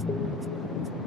ついに。